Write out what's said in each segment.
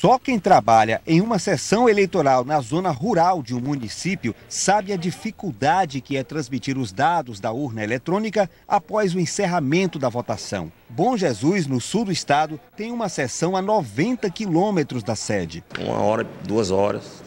Só quem trabalha em uma sessão eleitoral na zona rural de um município sabe a dificuldade que é transmitir os dados da urna eletrônica após o encerramento da votação. Bom Jesus, no sul do estado, tem uma sessão a 90 quilômetros da sede. Uma hora, duas horas.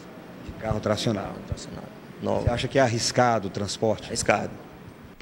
De carro tracionado. Tracionado. Você acha que é arriscado o transporte? Arriscado.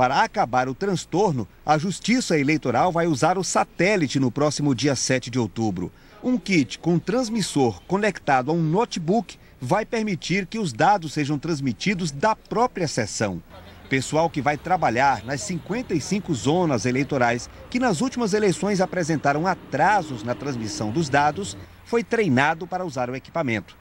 Para acabar o transtorno, a Justiça Eleitoral vai usar o satélite no próximo dia 7 de outubro. Um kit com transmissor conectado a um notebook vai permitir que os dados sejam transmitidos da própria sessão. Pessoal que vai trabalhar nas 55 zonas eleitorais que nas últimas eleições apresentaram atrasos na transmissão dos dados foi treinado para usar o equipamento.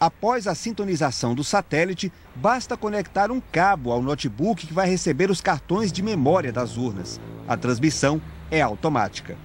Após a sintonização do satélite, basta conectar um cabo ao notebook que vai receber os cartões de memória das urnas. A transmissão é automática.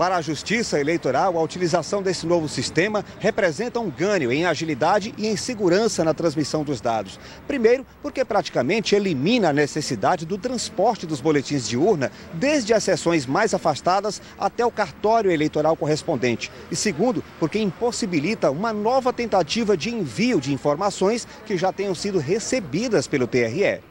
Para a Justiça Eleitoral, a utilização desse novo sistema representa um ganho em agilidade e em segurança na transmissão dos dados. Primeiro, porque praticamente elimina a necessidade do transporte dos boletins de urna desde as sessões mais afastadas até o cartório eleitoral correspondente. E segundo, porque impossibilita uma nova tentativa de envio de informações que já tenham sido recebidas pelo TRE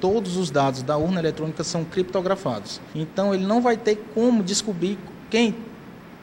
todos os dados da urna eletrônica são criptografados. Então ele não vai ter como descobrir quem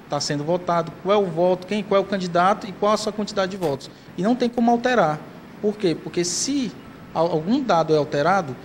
está sendo votado, qual é o voto, quem, qual é o candidato e qual a sua quantidade de votos. E não tem como alterar. Por quê? Porque se algum dado é alterado,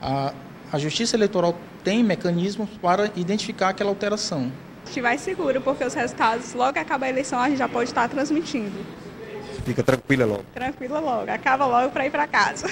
a, a Justiça Eleitoral tem mecanismos para identificar aquela alteração. Estiver seguro, porque os resultados, logo que acaba a eleição, a gente já pode estar transmitindo. Fica tranquila logo. Tranquila logo, acaba logo para ir para casa.